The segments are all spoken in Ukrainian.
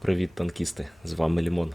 Привіт, танкісти! З вами Лімон.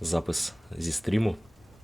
Запис зі стріму,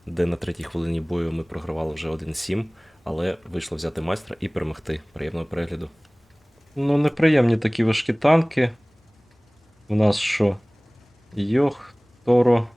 де на третій хвилині бою ми програвали вже 1-7, але вийшло взяти майстра і перемогти. Приємного перегляду. Ну, неприємні такі важкі танки. У нас що? Йох, Торо.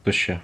Хто ще?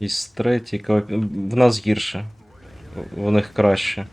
Із третій. В нас гірше. В них краще.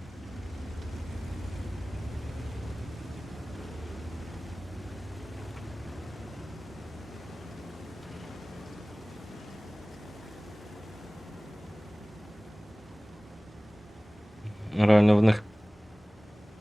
Реально в них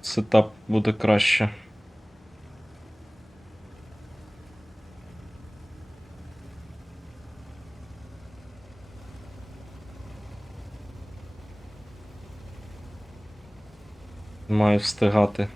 сетап буде краще. Маю встигати.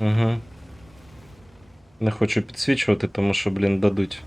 Угу. Не хочу підсвічувати, тому що, блін, дадуть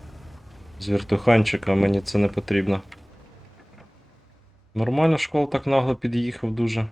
з віртуханчика, мені це не потрібно. Нормально школа так нагло під'їхав дуже.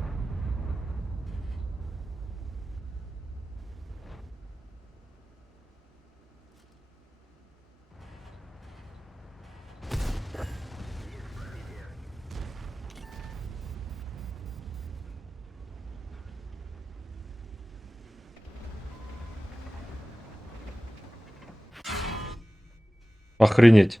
Охренеть.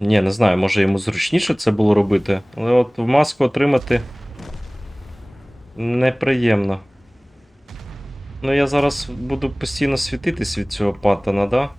Ні, не знаю, може йому зручніше це було робити, але от в маску отримати неприємно. Ну я зараз буду постійно світитись від цього паттона, да?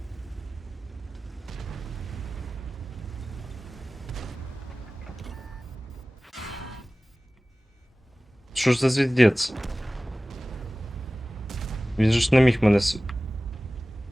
Що ж за звіздець? Він же ж не міг мене с...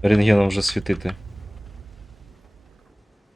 рентгеном вже світити.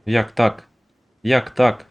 Як так? Як так?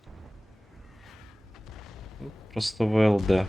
Просто ВЛД.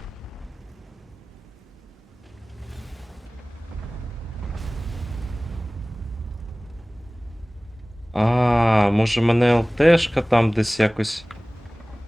А, може мене ЛТшка там десь якось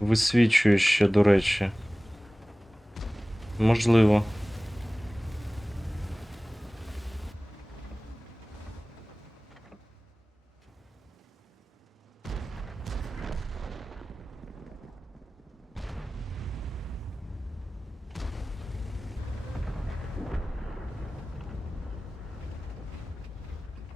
висвічує ще, до речі. Можливо.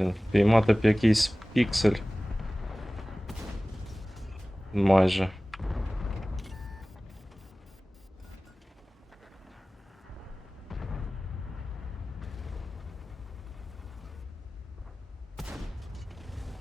Блін, піймати б якийсь піксель. Майже.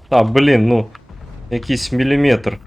Та, блін, ну. Якийсь міліметр.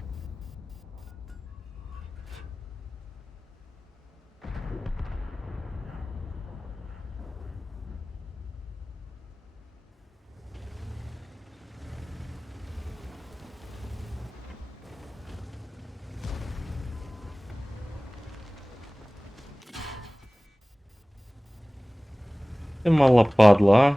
Ти мала падла, а?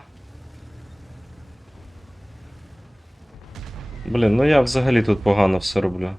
Блін, ну я взагалі тут погано все роблю.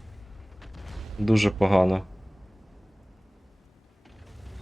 Дуже погано.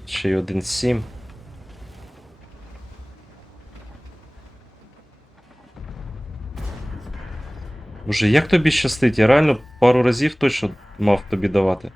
Ще й 1.7. Боже, як тобі щастить? Я реально пару разів точно мав тобі давати.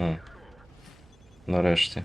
А. Нарешті.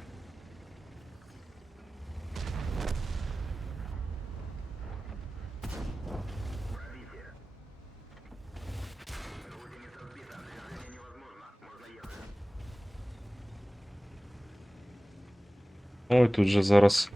Тут же зараз.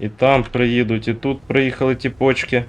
І там приїдуть, і тут приїхали ті почки.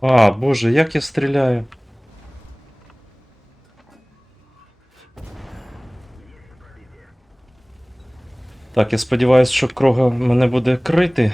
А, боже, як я стріляю. Так, я сподіваюся, що крога мене буде крити.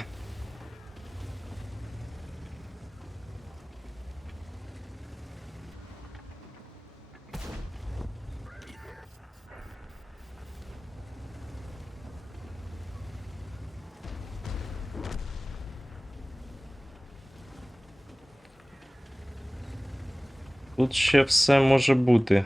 Тут ще все може бути.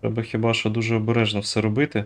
Треба хіба що дуже обережно все робити.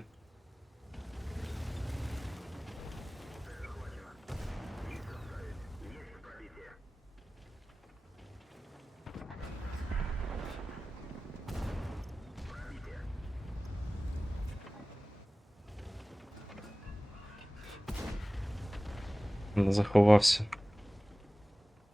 Заховався.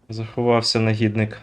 Заховався негідник.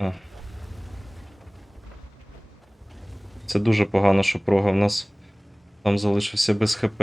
О. Це дуже погано, що прога в нас там залишився без ХП.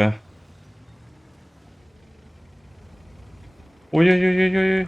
Ой-ой-ой-ой-ой.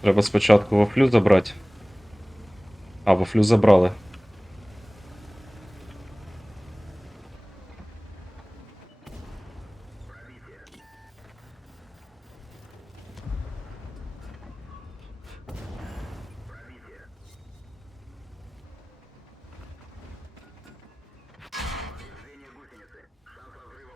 Треба спочатку вафлю забрати. А, вафлю забрали.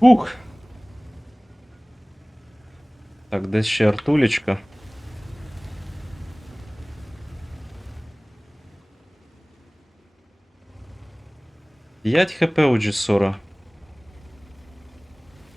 Ух. Так, десь ще артулечка. П'ять хп у Джісора.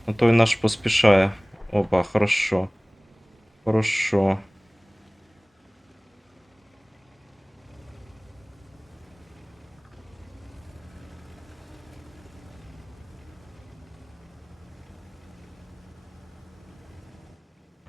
А той наш поспішає. Опа, хорошо. Хорошо.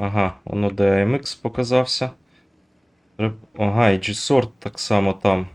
Ага, воно DMX показався. Ага, і G-Sort так само там.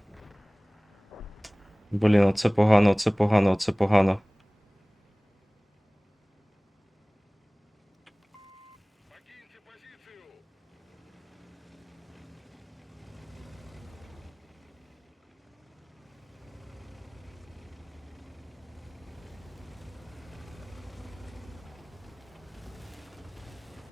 Блін, оце погано, оце погано, оце погано.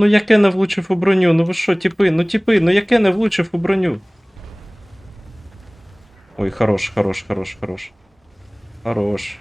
Ну яке не влучив у броню? Ну ви що, тіпи? Ну тіпи, ну яке не влучив у броню? Ой, хорош, хорош, хорош, хорош. Хорош.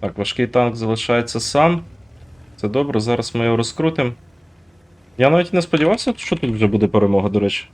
Так, важкий танк залишається сам. Це добре, зараз ми його розкрутимо. Я навіть не сподівався, що тут вже буде перемога, до речі.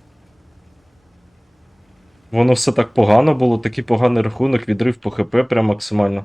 Воно все так погано було, такий поганий рахунок, відрив по ХП прям максимально.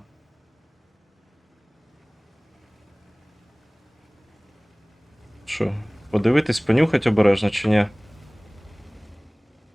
Що, подивитись, понюхать обережно чи ні?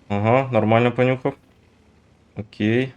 Ага, нормально понюхав. Окей.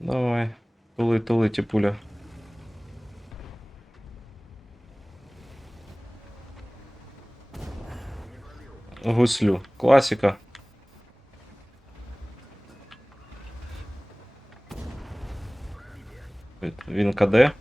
Давай. Тули, тули, тіпуля. Гуслю. Класика. Він КД.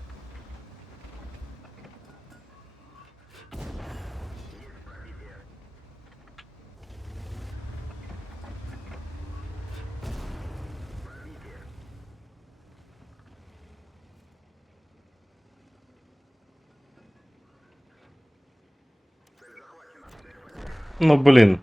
Ну, блін.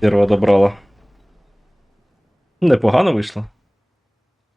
Первого добрала. Непогано вийшло.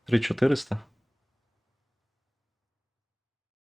3400.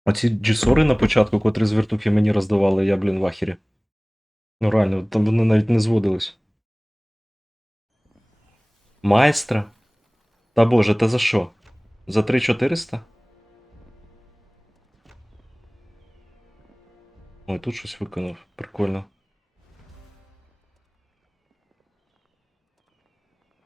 Оці джісори на початку, котрі з вертухи мені роздавали, я, блін, в ахері. Ну реально, там вони навіть не зводились. Майстра? Та боже, та за що? За 3400? Ой, тут щось виконав. Прикольно.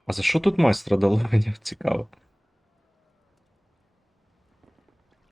А за що тут майстра дало? Мені цікаво.